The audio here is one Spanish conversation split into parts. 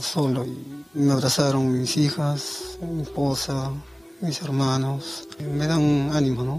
solo y me abrazaron mis hijas, mi esposa, mis hermanos. Me dan ánimo, ¿no?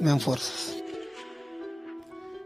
Me dan, fuerzas.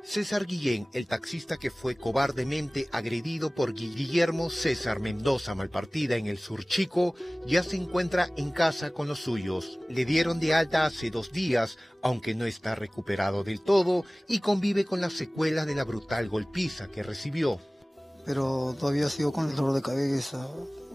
César Guillén, el taxista que fue cobardemente agredido por Guillermo César Mendoza Malpartida en el Sur Chico, ya se encuentra en casa con los suyos. Le dieron de alta hace dos días, aunque no está recuperado del todo, y convive con las secuelas de la brutal golpiza que recibió. Pero todavía sigo con el dolor de cabeza,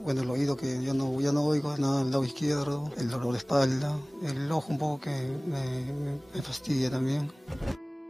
bueno, el oído que ya no, ya no oigo nada del lado izquierdo, el dolor de espalda, el ojo un poco que me, me fastidia también.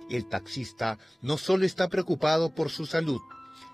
El taxista no solo está preocupado por su salud,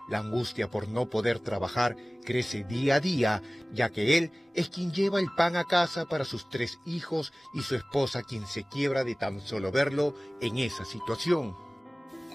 la angustia por no poder trabajar crece día a día, ya que él es quien lleva el pan a casa para sus tres hijos y su esposa quien se quiebra de tan solo verlo en esa situación.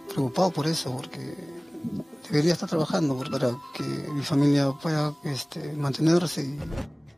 Preocupado por eso, porque debería estar trabajando para que mi familia pueda este, mantenerse. Y...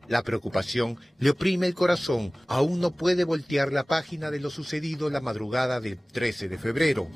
La preocupación le oprime el corazón. Aún no puede voltear la página de lo sucedido la madrugada del 13 de febrero.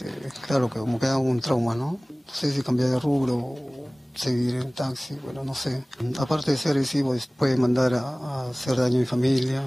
Eh, claro que como queda un trauma, ¿no? No sé si cambiar de rubro o seguir en taxi, bueno, no sé. Aparte de ser agresivo, puede mandar a, hacer daño a mi familia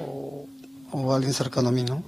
o, o a alguien cercano a mí, ¿no?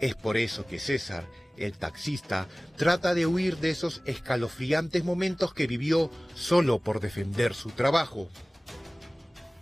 Es por eso que César, el taxista, trata de huir de esos escalofriantes momentos que vivió solo por defender su trabajo.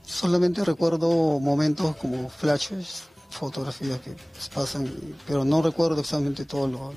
Solamente recuerdo momentos como flashes, fotografías que pasan, pero no recuerdo exactamente todo lo,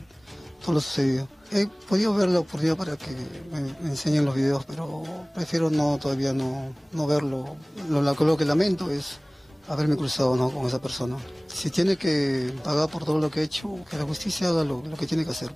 todo lo sucedido. He podido ver la oportunidad para que me, enseñen los videos, pero prefiero no todavía no, no verlo. Lo, lo que lamento es haberme cruzado ¿no? con esa persona. Si tiene que pagar por todo lo que he hecho, que la justicia haga lo, que tiene que hacer.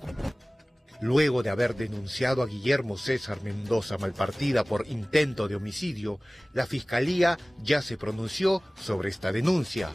Luego de haber denunciado a Guillermo César Mendoza Malpartida por intento de homicidio, la Fiscalía ya se pronunció sobre esta denuncia.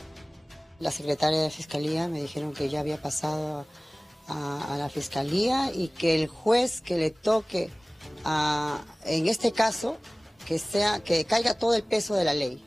La secretaria de Fiscalía me dijeron que ya había pasado a, la Fiscalía y que el juez que le toque a, en este caso, que, sea, que caiga todo el peso de la ley.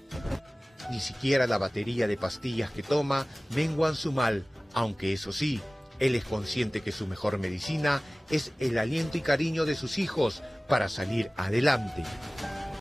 Ni siquiera la batería de pastillas que toma menguan su mal, aunque eso sí, él es consciente que su mejor medicina es el aliento y cariño de sus hijos para salir adelante.